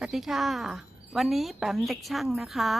สวัสดีค่ะ วันนี้แปมเด็กช่างนะคะ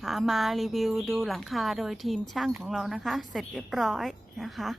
พามารีวิวดูหลังคาโดยทีมช่างของเรานะคะ เสร็จเรียบร้อยนะคะ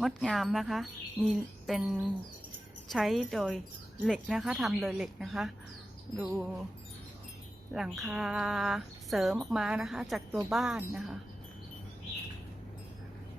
งดงามนะคะ มีเป็นใช้โดยเหล็กนะคะทำโดยเหล็กนะคะ ดูหลังคาเสริมออกมานะคะ จากตัวบ้านนะคะ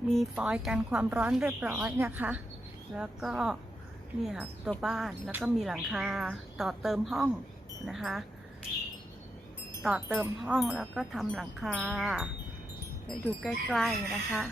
มีฟอยล์กันความร้อนเรียบร้อยนะคะ แล้วก็นี่ค่ะตัวบ้านแล้วก็มีหลังคาต่อเติมห้อง นะคะ ต่อเติมห้องแล้วก็ทำหลังคาให้ดูใกล้ ๆ นะคะ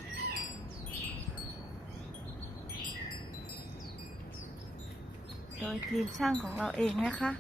โดยทีมช่างของเราเองนะคะ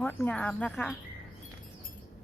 งดงามนะคะ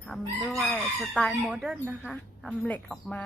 ทำด้วยสไตล์โมเดิร์นนะคะทำเหล็กออกมา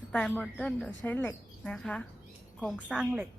สไตล์โมเดิร์นโดยใช้เหล็กนะคะ โครงสร้างเหล็ก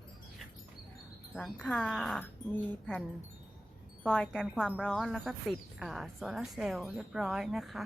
หลังคา มีแผ่น ฟอยล์กันความร้อนแล้วก็ติดโซลาร์เซลล์เรียบร้อยนะคะ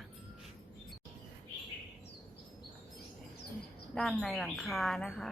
ด้านในหลังคานะคะ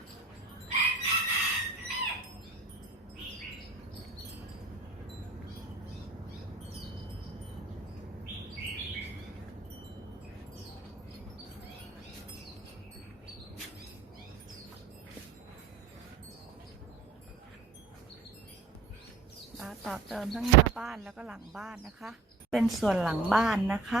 ต่อเติมทั้งหน้าบ้านแล้วก็หลังบ้านนะคะ เป็นส่วนหลังบ้านนะคะ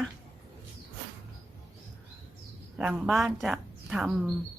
หลังบ้านจะท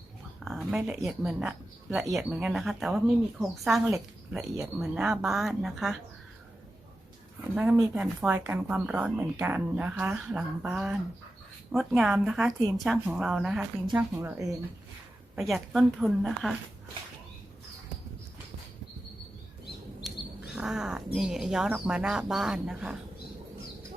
ำไม่ละเอียดเหมือนนะละเอียดเหมือนกันนะคะ แต่ว่าไม่มีโครงสร้างเหล็กละเอียดเหมือนหน้าบ้านนะคะแล้วก็มีแผ่นฟอยล์กันความร้อนเหมือนกันนะคะ หลังบ้าน งดงามนะคะ ทีมช่างของเรานะคะ ทีมช่างของเราเอง ประหยัดต้นทุนนะคะ ค่ะ นี่ย้อนออกมาหน้าบ้านนะคะ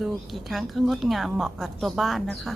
ดูกี่ครั้งก็งดงามเหมาะกับตัวบ้านนะคะ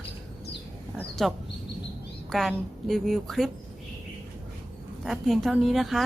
จบการรีวิวคลิปแต่เพียงเท่านี้นะคะ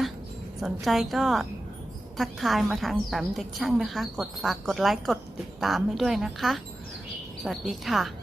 สนใจก็ทักทายมาทางแปมเด็กช่างนะคะ กดฝากกดไลค์กดติดตามให้ด้วยนะคะ สวัสดีค่ะ